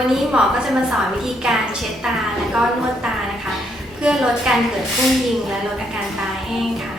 วันนี้หมอจะมาสอนวิธีการเช็ดตาและก็นวดตานะคะ เพื่อลดการเกิดกุ้งยิง และลดอาการตาแห้งค่ะ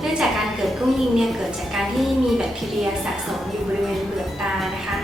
เนื่องจากการเกิดกุ้งยิงเนี่ยเกิดจากการที่มีแบคทีเรียสะสมอยู่บริเวณเปลือกตานะคะ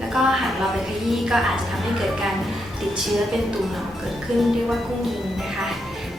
แล้วก็หากเราไปขยี้ก็อาจจะทำให้เกิดการติดเชื้อเป็นตุ่มหนองเกิดขึ้นเรียกว่ากุ้งยิงนะคะ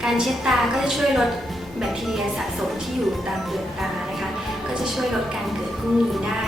การเช็ดตาก็จะช่วยลดแบคทีเรียสะสมที่อยู่ตามเปลือกตานะคะ ก็จะช่วยลดการเกิดกุ้งยิงได้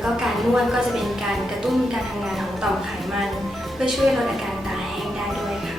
แล้วก็การนวดก็จะเป็นการกระตุ้นการทำงานของต่อมไขมัน เพื่อช่วยลดอาการตาแห้งได้ด้วยค่ะ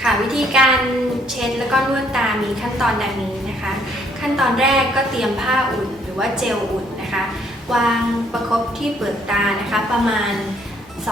ค่ะวิธีการเช็ดแล้วก็นวดตามีขั้นตอนดังนี้นะคะ ขั้นตอนแรกก็เตรียมผ้าอุ่น หรือว่าเจลอุ่นนะคะ วางประคบที่เปลือกตานะคะ ประมาณ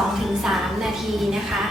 2-3 นาทีนะคะ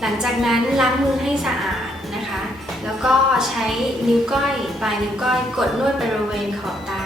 หลังจากนั้นล้างมือให้สะอาดนะคะ แล้วก็ใช้นิ้วก้อยปลายนิ้วก้อยกดนวดไปบริเวณขอบตา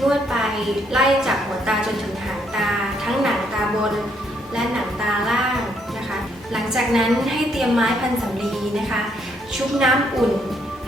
นวดไปไล่จากหัวตาจนถึงหางตา ทั้งหนังตาบน และหนังตาล่างนะคะ หลังจากนั้นให้เตรียมไม้พันสำลีนะคะ ชุบน้ำอุ่น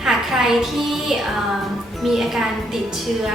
หากใครที่มีอาการติดเชื้อ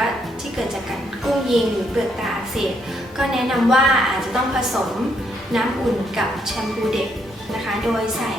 ที่เกิดจากการกุ้งยิงหรือเปลือกตาอักเสบก็แนะนำว่าอาจจะต้องผสมน้ำอุ่นกับแชมพูเด็กนะคะ โดยใส่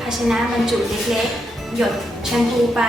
ภาชนะบรรจุเล็กๆ หยดแชมพูไป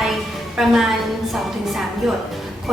ประมาณ 2-3 หยด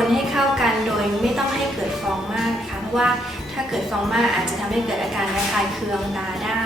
คนให้เข้ากันโดยไม่ต้องให้เกิดฟองมากนะคะเพราะว่าถ้าเกิดฟองมากอาจจะทำให้เกิดอาการระคายเคืองตาได้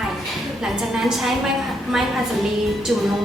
หลังจากนั้นใช้ไม้ไม้พันสำลีจุ่มลง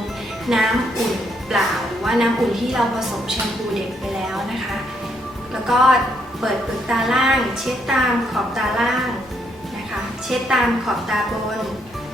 น้ำอุ่นเปล่าหรือว่าน้ำอุ่นที่เราผสมแชมพูเด็กไปแล้วนะคะ แล้วก็เปิดปลือกตาล่าง เช็ดตามขอบตาล่างนะคะ เช็ดตามขอบตาบน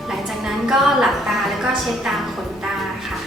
หลังจากนั้นก็หลับตาแล้วก็เช็ดตามขนตาค่ะ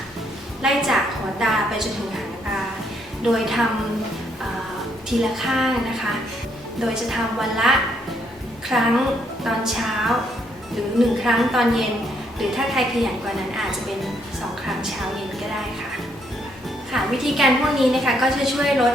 ไล่จากหัวตาไปจนถึงหางตา โดยทำเอ่อ ทีละข้างนะคะ โดยจะทำวันละครั้งตอนเช้า หรือ 1 ครั้งตอนเย็น หรือถ้าใครขยันกว่านั้นอาจจะเป็น 2 ครั้งเช้าเย็นก็ได้ค่ะค่ะวิธีการพวกนี้นะคะก็จะช่วยลด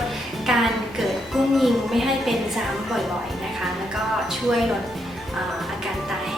การเกิดกุ้งยิงไม่ให้เป็นซ้ำบ่อยๆนะคะ แล้วก็ช่วยลดอออาการตาย